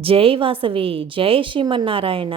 జై వాసవి జై శ్రీమన్నారాయణ.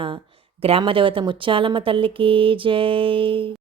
గ్రామదేవత ముచ్చాలమ్మ తల్లికి జై.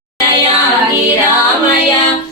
రామయ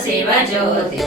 శివజ్యోతి.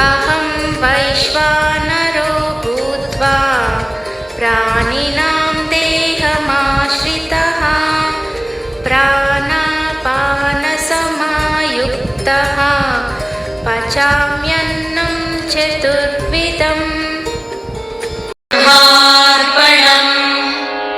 అహం వైశ్వానరో భూత్వా. ప్రా पचाम्यन्नं चतुर्विधम्। ब्रह्मार्पणम्।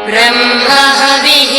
ब्रह्महविः।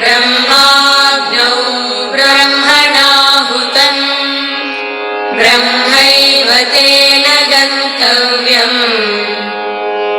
ब्रह्माग्नौ ब्रह्मणाहुतम्। ब्रह्मैव तेन गन्तव्यम्।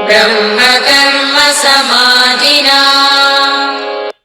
ब्रह्मकर्म समाधिना।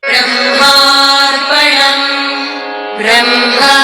ब्रह्मार्पणम्। ब्रह्महविः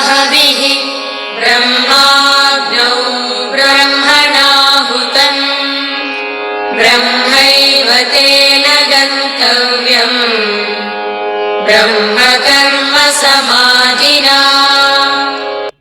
ब्रह्मकर्म समाधिना।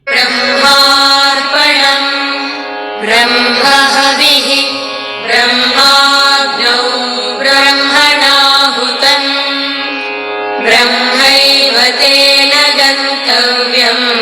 ब्रह्मार्पणम्। ब्रह्महविः। ब्रह्माग्नौ ब्रह्मणाहुतम्। ब्रह्मैव तेन गन्तव्यम्।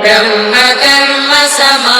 ब्रह्मकर्म समाधिना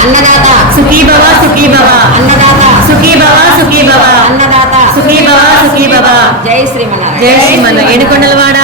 అన్నదాత సుఖీ భవ సుఖీ భవ అన్నదాత సుఖీ భవ సుఖీ భవ అన్నదాత సుఖీ భవ సుఖీ భవ జై శ్రీమన్నారాయణ జై శ్రీమన్న ఏడుకొండలవాడ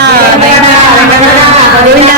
గోవిందా